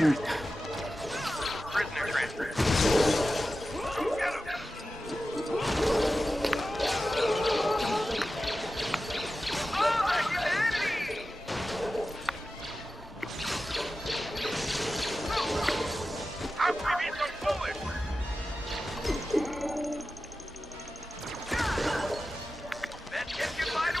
Mm.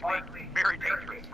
Barkley. Very dangerous.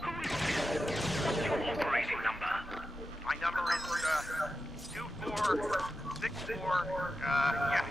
Who is this? Your operating number? My number is, uh, 2464, uh, yeah,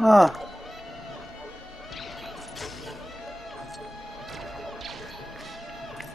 Huh.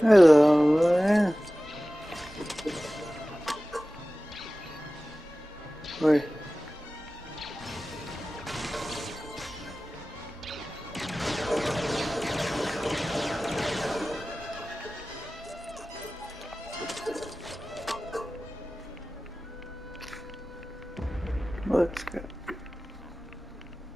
Hello. Eh?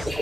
Aren't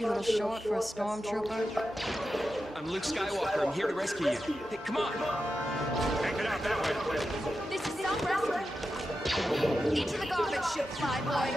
you a little short for a stormtrooper? I'm Luke Skywalker. I'm here to rescue you. Hey, come on! Hey, get out that way. This is South Wrestling. Into the garbage chute, fly, boy.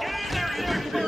Get in there, you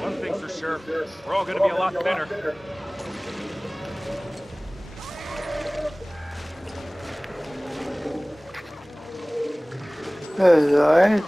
One thing for sure, we're all going to be a lot thinner. That's alright.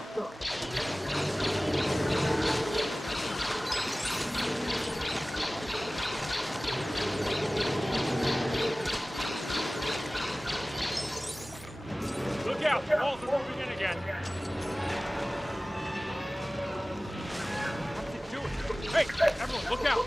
Hey, everyone, look out!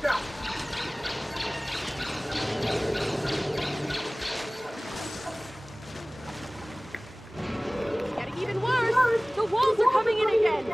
Getting even worse. The walls are coming in again.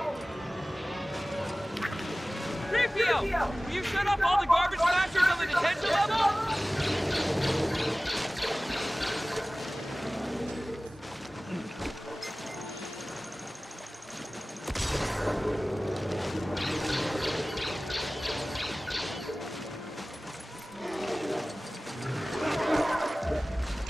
3PO! Will you shut up all the garbage smashers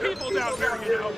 people down here, you know.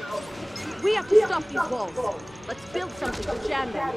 We have to stop these walls. Let's build something to jam them.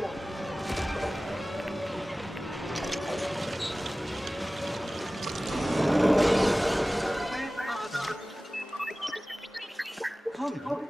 Holly?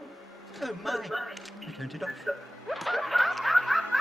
Oh my! I turned it off.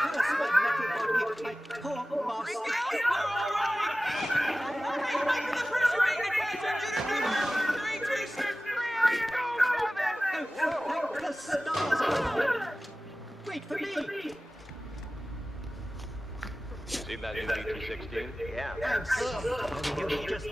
Curse my metal body, my poor master. Oh, Wait for me! Seen that new BT-16? Yeah. I'm so you just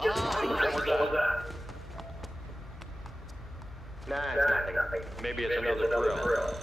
Nah, it's nothing. Maybe it's another drill.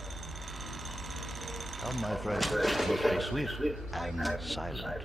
Come, my friend, be swift and silent.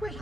Well,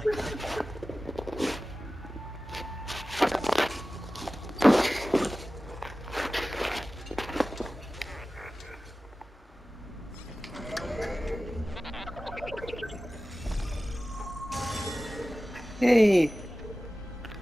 Hey,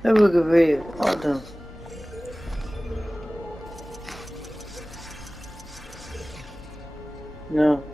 that was a very awesome. No.